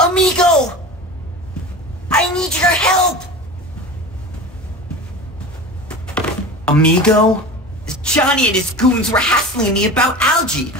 Amigo! I need your help! Amigo? Johnny and his goons were hassling me about Algie.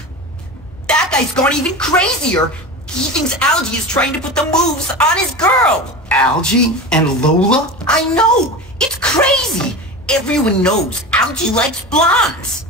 That guy's gone even crazier. He thinks Algie is trying to put the moves on his girl. Algie and Lola? I know! It's crazy! Everyone knows Algie likes blondes.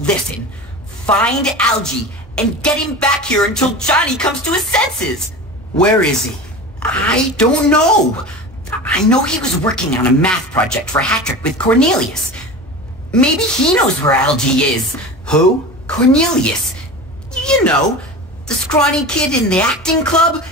Listen, find Algie and get him back here until Johnny comes to his senses. Where is he? I don't know. I know he was working on a math project for Hattrick with Cornelius. Maybe he knows where Algie is. Who? Cornelius. You know, the scrawny kid in the acting club.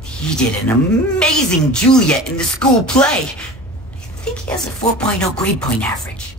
He did an amazing Juliet in the school play. I think he has a 4.0 grade point average.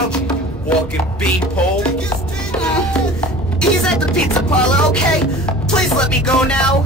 Algie? Walking beanpole? He's at the pizza parlor, okay? Please let me go now.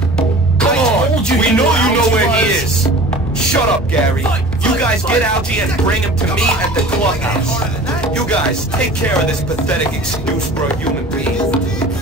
Come on! told you we you know you know where he is! Shut up, Gary. You guys get Algie and bring him to me at the clubhouse. You guys, take care of this pathetic excuse for a human being.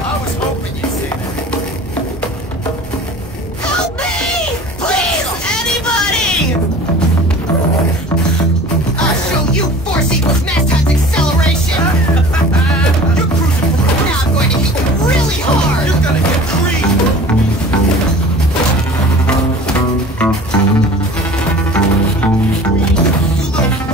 I was hoping you'd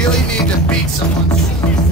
Really need to beat someone soon.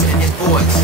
With Johnny Vincent and his boys.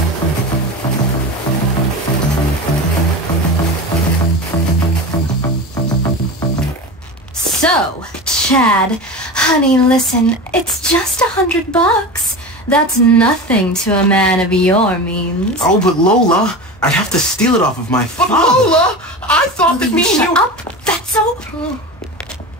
So, Chad, honey, listen, it's just a hundred bucks. That's nothing to a man of your means. Oh, but Lola, I'd have to steal it off of my father. But Lola, I thought that Will me you and shut you... up, fatso!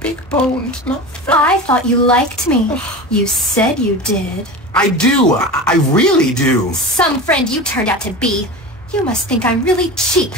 Big bones, not fat. I thought you liked me. You said you did. I do. I, I really do. Some friend you turned out to be. You must think I'm really cheap.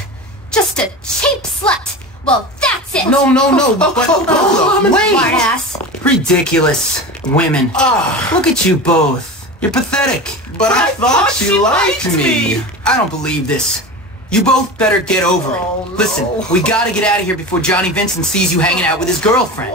Just a cheap slut. Well, that's it. No, no, no. Oh, but oh, oh, Lola, wait. Smartass. Ridiculous. Women. Ah. Look at you both. You're pathetic. But I, I thought you liked me. I don't believe this. You both better get over it. Listen, we gotta get out of here before Johnny Vincent sees you hanging out with his girlfriend.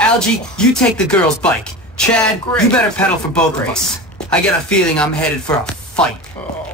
Algie, you take the girl's bike. Chad, you better pedal for both of us. I get a feeling I'm headed for a fight. Oh.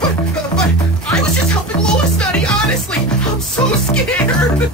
But, but I was just helping Lola study, honestly. I'm so scared.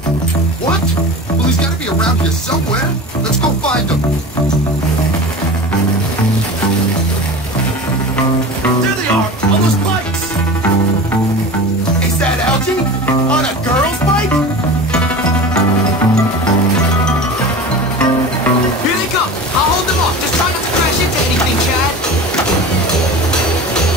What? Well, he's got to be around here somewhere. Let's go find him.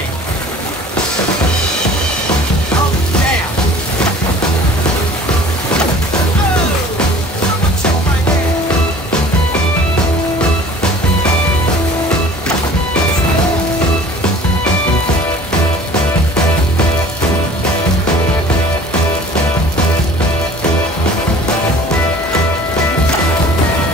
money.